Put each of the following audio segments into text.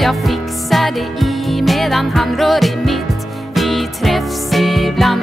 jag fixar det i medan han rör i mitt. Vi träffs ibland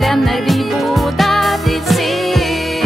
vänner vi båda vill se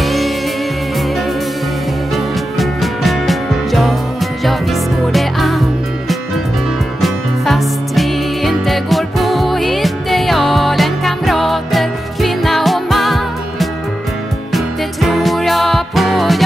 Ja, ja visst går det an. Fast vi inte går på idealen Kamrater, kvinna och man. Det tror jag på.